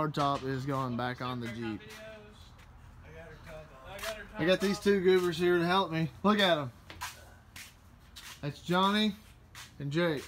hardtop is going back on the Jeep. I got these two goobers here to help me. Look at them. That's Johnny and Jake.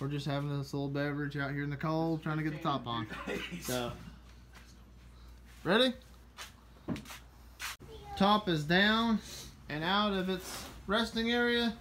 We're just having this little beverage out here in the cold, trying to get the top on. So, ready? Top is down and out of its resting area.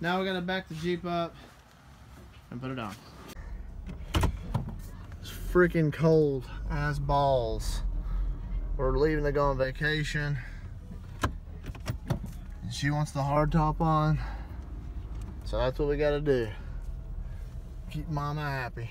Now we gotta back the Jeep up and put it on. Freaking cold as balls. We're leaving to go on vacation. She wants the hard top on. So that's what we gotta do. Keep mama happy.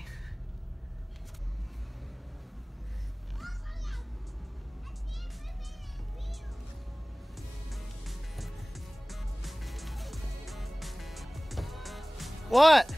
What?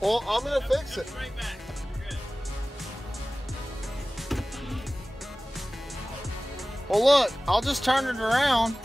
Well, I'm gonna fix it. Well, look, I'll just turn it around.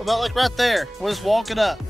About like right there. We'll just walk it up.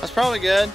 That's probably good.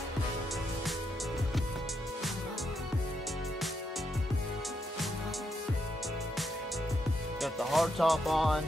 Got the hard top on.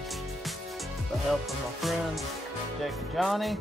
The help from my friends, And Johnny.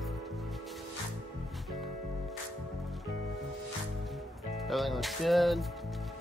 Everything looks good.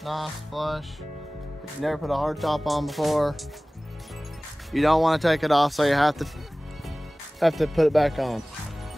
Nice, flush. You've never put a hard top on before, you don't want to take it off, so you have to have to put it back on.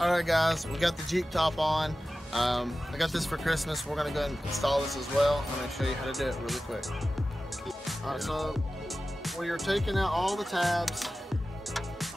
All right, guys, we got the Jeep top on. Um, I got this for Christmas. We're gonna go and install this as well. I'm gonna show you how to do it really quick. All right, so we are taking out all the tabs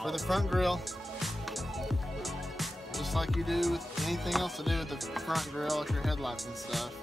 for the front grille, just like you do with anything else to do with the front grill, like your headlights and stuff.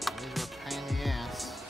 These are a pain in the ass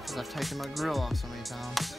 because I've taken my grill off so many times.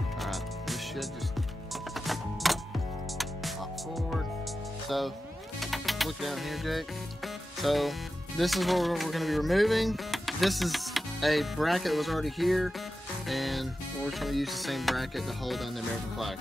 All right, this should just pop forward. So look down here, Jake. So this is what we're, going to be removing. This is a bracket that was already here, and we're going to use the same bracket to hold on the American flag.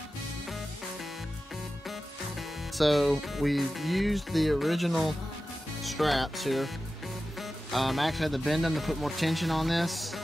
So we've used the original straps here. Um, I actually had to bend them to put more tension on this.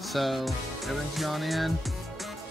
So everything's gone in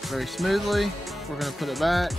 very smoothly. We're gonna put it back.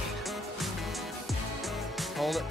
Hold it.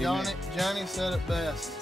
Johnny, Johnny said it best.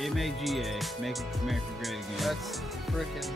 M-A-G-A, make America great again. That's freaking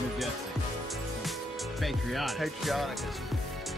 majestic. Patriotic. patriotic.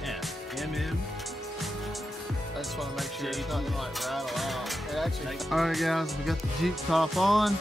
yeah. M-M. I just want to make sure it's not like rattle out. It actually. All right, guys, we got the Jeep top on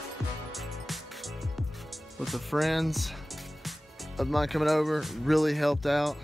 with the friends of mine coming over. Really helped out.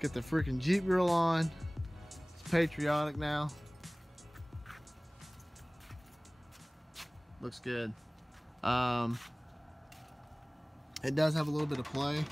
Get the freaking Jeep grill on. Patriotic now. Looks good. Um, it does have a little bit of play.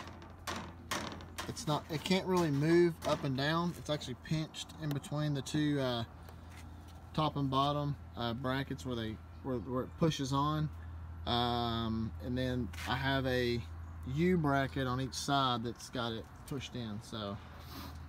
It's not, it can't really move up and down. It's actually pinched in between the two uh, top and bottom uh, brackets where they where, where it pushes on. Um, and then I have a U bracket on each side that's got it pushed in, so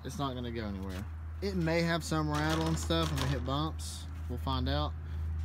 it's not gonna go anywhere. It may have some rattle and stuff when we hit bumps. We'll find out,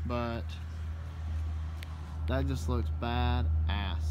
but that just looks bad ass.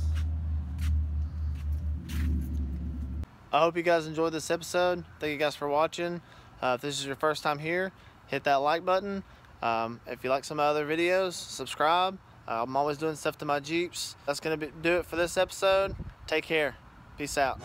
I hope you guys enjoyed this episode. Thank you guys for watching. Uh, if this is your first time here, hit that like button. Um, if you like some other videos, subscribe. Uh, I'm always doing stuff to my Jeeps. That's going to do it for this episode. Take care. Peace out.